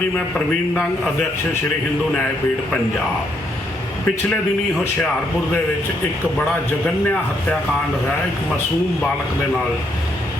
ਜੀ, ਮੈਂ ਪ੍ਰਵੀਨ ਡੰਗ ਅਧਿਕਸ਼ ਸ਼੍ਰੀ ਹਿੰਦੂ ਨਿਆਏ ਪੀੜ ਪੰਜਾਬ। ਪਿਛਲੇ ਦਿਨੀ ਹੁਸ਼ਿਆਰਪੁਰ ਦੇ ਵਿੱਚ ਇੱਕ ਬੜਾ ਜਗਨਿਆ ਹੱਤਿਆਕਾਂਡ ਹੋਇਆ। ਇੱਕ ਮਾਸੂਮ ਬਾਲਕ ਦੇ ਨਾਲ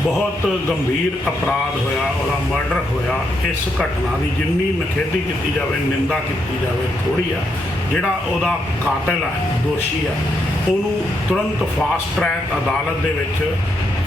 ਬਹੁਤ ਗੰਭੀਰ ਅਪਰਾਧ ਹੋਇਆ, ਉਹਦਾ ਮਰਡਰ ਹੋਇਆ। ਇਸ ਘਟਨਾ ਦੀ ਜਿੰਨੀ ਨਖੇਦੀ ਕੀਤੀ ਜਾਵੇ, ਨਿੰਦਾ ਕੀਤੀ ਜਾਵੇ ਥੋੜੀ ਆ। ਜਿਹੜਾ ਉਹਦਾ ਕਾਤਲ ਹੈ ਦੋਸ਼ੀ ਹੈ ਉਹਨੂੰ ਤੁਰੰਤ ਫਾਸਟ ਟਰੈਕ ਅਦਾਲਤ ਦੇ ਵਿੱਚ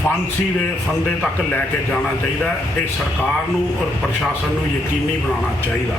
ਫਾਂਸੀ ਦੇ ਫੰਦੇ ਤੱਕ ਲੈ ਕੇ ਜਾਣਾ ਚਾਹੀਦਾ ਇਹ ਸਰਕਾਰ ਨੂੰ ਔਰ ਪ੍ਰਸ਼ਾਸਨ ਨੂੰ ਯਕੀਨੀ ਬਣਾਉਣਾ ਚਾਹੀਦਾ।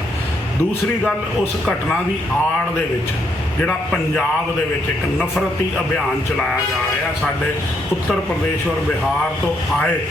ਦੂਸਰੀ ਗੱਲ, ਉਸ ਘਟਨਾ ਦੀ ਆੜ ਦੇ ਵਿੱਚ ਜਿਹੜਾ ਪੰਜਾਬ ਦੇ ਵਿੱਚ ਇੱਕ ਨਫ਼ਰਤੀ ਅਭਿਆਨ ਚਲਾਇਆ ਜਾ ਰਿਹਾ, ਸਾਡੇ ਉੱਤਰ ਪ੍ਰਦੇਸ਼ ਔਰ ਬਿਹਾਰ ਤੋਂ ਆਏ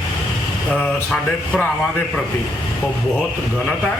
ਸਾਡੇ ਭਰਾਵਾਂ ਦੇ ਪ੍ਰਤੀ, ਉਹ ਬਹੁਤ ਗਲਤ ਹੈ।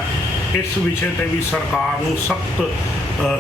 ਇਸ ਵਿਸ਼ੇ ਤੇ ਵੀ ਸਰਕਾਰ ਨੂੰ ਸਖਤ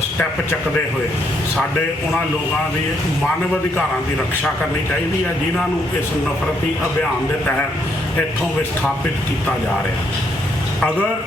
ਸਟੈਪ ਚੱਕਦੇ ਹੋਏ ਸਾਡੇ ਉਹਨਾਂ ਲੋਕਾਂ ਦੀ ਮਾਨਵ ਅਧਿਕਾਰਾਂ ਦੀ ਰੱਖਿਆ ਕਰਨੀ ਚਾਹੀਦੀ ਹੈ ਜਿਨ੍ਹਾਂ ਨੂੰ ਇਸ ਨਫ਼ਰਤੀ ਅਭਿਆਨ ਦੇ ਤਹਿਤ ਇੱਥੋਂ ਵਿਸਥਾਪਿਤ ਕੀਤਾ ਜਾ ਰਿਹਾ। ਅਗਰ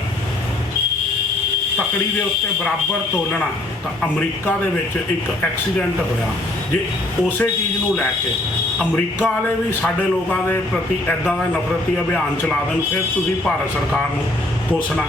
ਤਕੜੀ ਦੇ ਉੱਤੇ ਬਰਾਬਰ ਤੋਲਣਾ ਤਾਂ ਅਮਰੀਕਾ ਦੇ ਵਿੱਚ ਇੱਕ ਐਕਸੀਡੈਂਟ ਹੋਇਆ। ਜੇ ਉਸੇ ਚੀਜ਼ ਨੂੰ ਲੈ ਕੇ ਅਮਰੀਕਾ ਵਾਲੇ ਵੀ ਸਾਡੇ ਲੋਕਾਂ ਦੇ ਪ੍ਰਤੀ ਐਦਾਂ ਦਾ ਨਫ਼ਰਤੀ ਅਭਿਆਨ ਚਲਾ ਦੇਣ, ਫਿਰ ਤੁਸੀਂ ਭਾਰਤ ਸਰਕਾਰ ਨੂੰ ਕੋਸਣਾ।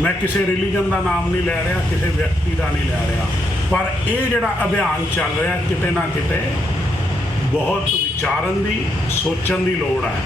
ਮੈਂ ਕਿਸੇ ਰਿਲੀਜਨ ਦਾ ਨਾਮ ਨਹੀਂ ਲੈ ਰਿਹਾ, ਕਿਸੇ ਵਿਅਕਤੀ ਦਾ ਨਹੀਂ ਲੈ ਰਿਹਾ। ਪਰ ਇਹ ਜਿਹੜਾ ਅਭਿਆਨ ਚੱਲ ਰਿਹਾ, ਕਿਤੇ ਨਾ ਕਿਤੇ ਬਹੁਤ ਵਿਚਾਰਨ ਦੀ, ਸੋਚਣ ਦੀ ਲੋੜ ਹੈ।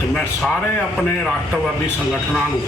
ਤੇ ਮੈਂ ਸਾਰੇ ਆਪਣੇ ਰਾਸ਼ਟਰਵਾਦੀ ਸੰਗਠਨਾਂ ਨੂੰ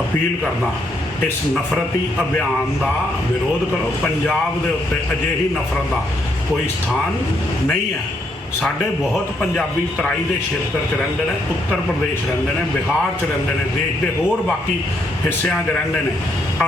ਅਪੀਲ ਕਰਦਾ, ਇਸ ਨਫ਼ਰਤੀ ਅਭਿਆਨ ਦਾ ਵਿਰੋਧ ਕਰੋ। ਪੰਜਾਬ ਦੇ ਉੱਤੇ ਅਜਿਹੀ ਨਫ਼ਰਤ ਦਾ ਕੋਈ ਸਥਾਨ ਨਹੀਂ ਹੈ। ਸਾਡੇ ਬਹੁਤ ਪੰਜਾਬੀ ਤਰਾਈ ਦੇ ਖੇਤਰ 'ਚ ਰਹਿੰਦੇ ਨੇ, ਉੱਤਰ ਪ੍ਰਦੇਸ਼ ਰਹਿੰਦੇ ਨੇ, ਬਿਹਾਰ 'ਚ ਰਹਿੰਦੇ ਨੇ, ਦੇਸ਼ ਦੇ ਹੋਰ ਬਾਕੀ ਹਿੱਸਿਆਂ 'ਚ ਰਹਿੰਦੇ ਨੇ।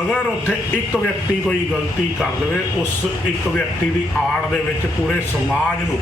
ਅਗਰ ਉੱਥੇ ਇੱਕ ਵਿਅਕਤੀ ਕੋਈ ਗਲਤੀ ਕਰ ਦੇਵੇ, ਉਸ ਇੱਕ ਵਿਅਕਤੀ ਦੀ ਆੜ ਦੇ ਵਿੱਚ ਪੂਰੇ ਸਮਾਜ ਨੂੰ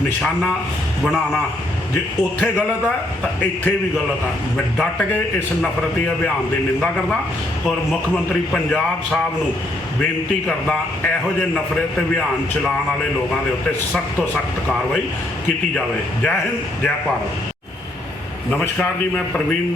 ਨਿਸ਼ਾਨਾ ਬਣਾਉਣਾ ਜੇ ਉੱਥੇ ਗਲਤ ਹੈ, ਤਾਂ ਇੱਥੇ ਵੀ ਗਲਤ ਹੈ। ਮੈਂ ਡਟ ਕੇ ਇਸ ਨਫ਼ਰਤੀ ਅਭਿਆਨ ਦੀ ਨਿੰਦਾ ਕਰਦਾ ਔਰ ਮੁੱਖ ਮੰਤਰੀ ਪੰਜਾਬ ਸਾਹਿਬ ਨੂੰ ਬੇਨਤੀ ਕਰਦਾ, ਇਹੋ ਜਿਹੇ ਨਫ਼ਰਤ ਅਭਿਆਨ ਚਲਾਉਣ ਵਾਲੇ ਲੋਕਾਂ ਦੇ ਉੱਤੇ ਸਖਤ ਤੋਂ ਸਖਤ ਕਾਰਵਾਈ ਕੀਤੀ ਜਾਵੇ। ਜੈ ਹਿੰਦ, ਜੈ ਭਾਰਤ। ਨਮਸਕਾਰ ਜੀ, ਮੈਂ ਪ੍ਰਵੀਨ